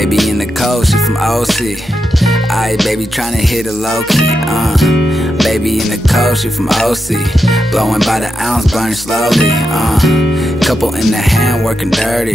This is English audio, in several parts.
Baby in the cold, she from OC. I, baby, tryna hit a low key, uh. Baby in the cold, she from OC. Blowing by the ounce, burning slowly, uh. Couple in the hand, working dirty.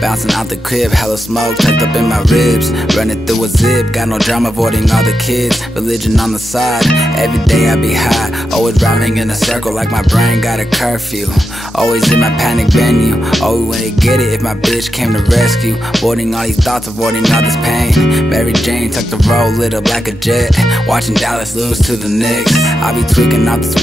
Bouncing out the crib, hella smoke tucked up in my ribs. Running through a zip, got no drama, avoiding all the kids. Religion on the side, every day I be high. Always rhyming in a circle like my brain got a curfew. Always in my panic venue. Always they get it if my bitch came to rescue. Avoiding all these thoughts, avoiding all this pain. Mary Jane tucked the roll, lit up like a jet. Watching Dallas lose to the Knicks. I be tweaking out this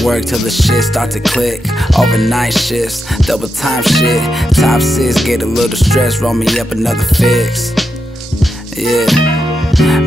work till the shit start to click. Overnight shifts, double time shit. Top six, get a little stress, roll me up another fix. Yeah.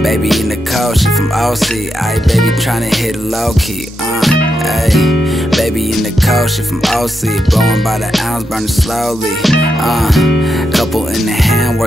Baby in the cold, she from OC. Ayy, baby tryna hit a low key. Uh, ayy. Baby in the cold, she from OC. Blowing by the ounce, burning slowly. Uh,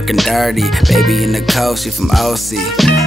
working dirty. Baby in the cold, she from OC.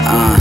Uh,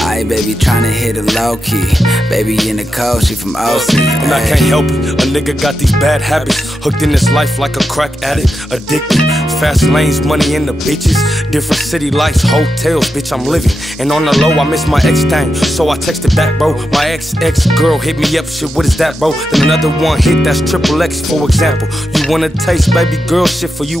I baby tryna hit a low key. Baby in the cold, she from OC. And I can't help it. A nigga got these bad habits. Hooked in this life like a crack addict. Addicted. Fast lanes, money in the bitches. Different city lights, hotels, bitch, I'm living. And on the low, I miss my ex thing. So I texted back, bro. My ex ex girl hit me up, shit, what is that, bro? Then another one hit, that's triple X, for example. You wanna taste baby girl shit for you,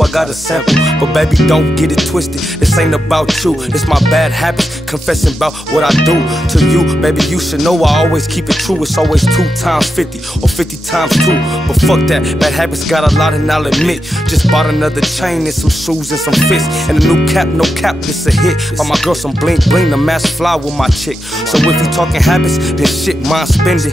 I got a sample. But baby, don't get it twisted. This ain't about you, it's my bad habits. Confessing about what I do to you, baby, you should know I always keep it true. It's always two times 50 or 50 times two. But fuck that, bad habits got a lot, and I'll admit. Just bought another chain and some shoes and some fists. And a new cap, no cap, this a hit. Buy my girl some bling bling, the mask fly with my chick. So if you talking habits, then shit, mind spending.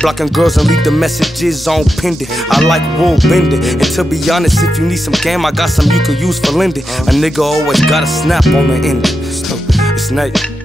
Blocking girls and leave the messages on pending. I like rule bending. And to be honest, if you need some game, I got some you could use for lending. A nigga always got a snap on the end. It's Nate.